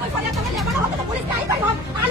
કોઈ ફરિયાદ તમે લેવાનો હતો તો પોલીસને આવી ગઈ હોત. આ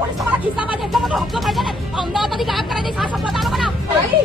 પોલીસ તમારા ખિસ્સામાં. એટલો બધો હપ્તો થાય છે ને. થી ગાયબ કરાવી દઈશ. આ શપથ આ લોકોના. ભાઈ,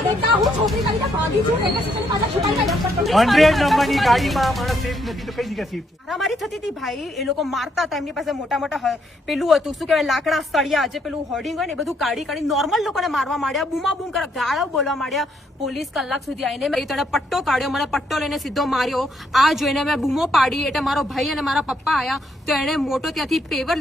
પોલીસના દેખતા હું છોકરી કરીને ભાગી છું. રેલવે સ્ટેશનની પાછળ છુપાઈ ગઈ. હંડ્રેડ નંબરની ગાડીમાં માણસ સેફ નથી તો કઈ જગ્યા સેફ મારામારી થતી હતી ભાઈ એ લોકો મારતા હતા એમની પાસે મોટા મોટા પેલું હતું શું કહેવાય લાકડા સળિયા જે પેલું હોર્ડિંગ હોય ને બધું કાઢી કાઢી નોર્મલ લોકોને મારવા માંડ્યા બૂમા બૂમ કરવા ગાળો બોલવા માંડ્યા પોલીસ કલાક સુધી આવીને મેં તને પટ્ટો કાઢ્યો મને પટ્ટો લઈને સીધો માર્યો આ જોઈને મેં બૂમો પાડી એટલે મારો ભાઈ અને મારા પપ્પા આયા તો એણે મોટો ત્યાંથી પેવર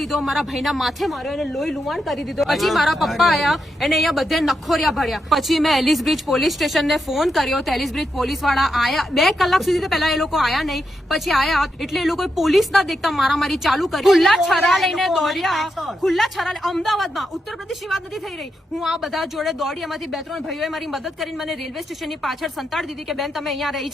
લીધો મારા ભાઈના માથે માર્યો એને લોહી લુવાણ કરી દીધો પછી મારા પપ્પા આયા એને અહીંયા બધે નખોરિયા ભર્યા પછી મેં એલિસ બ્રિજ પોલીસ સ્ટેશનને ફોન કર્યો. તો બ્રિજ પોલીસવાળા આયા. બે કલાક સુધી તો પહેલા એ લોકો આયા નહીં. પછી આયા એટલે એ લોકોએ પોલીસ ના દેખતા મારામારી ચાલુ કરી. ખુલ્લા છરા લઈને દોડ્યા. ખુલ્લા છરા અમદાવાદમાં. ઉત્તર પ્રદેશની વાત નથી થઈ રહી. હું આ બધા જોડે દોડી એમાંથી બે ત્રણ ભાઈઓએ મારી મદદ કરીને મને રેલવે સ્ટેશનની પાછળ સંતાડી દીધી કે બેન તમે અહીંયા રહી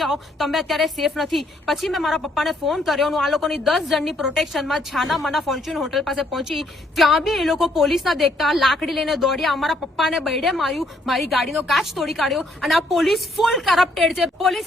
જાઓ. તમે અત્યારે સેફ નથી. પછી મેં મારા પપ્પાને ફોન કર્યો હું આ લોકોની દસ જણની પ્રોટેક્શનમાં છાના મના ફોર્ચ્યુન હોટલ પાસે પહોંચી. ત્યાં બી એ લોકો પોલીસના દેખતા લાકડી લઈને દોડ્યા. અમારા પપ્પાને બૈડે માર્યું. મારી ગાડીનો કાચ તોડી કાઢ્યો અને આ પોલીસ ફૂલ કરપ્ટેડ છે. પોલીસ.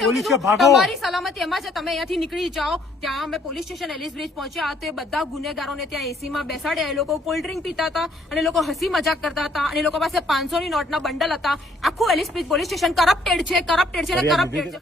તમારી સલામતી એમાં છે તમે અહીંયાથી નીકળી જાઓ. ત્યાં અમે પોલીસ સ્ટેશન એલિસ બ્રિજ પહોંચ્યા. તે બધા ગુનેગારોને ત્યાં એસીમાં બેસાડ્યા. એ લોકો કોલ્ડ ડ્રિંક પીતા હતા અને લોકો હસી મજાક કરતા હતા અને લોકો પાસે પાંચસો ની નોટના બંડલ હતા. આખું Ellis Bridge police station corrupted છે કરપ્ટેડ છે અને કરપ્ટેડ છે.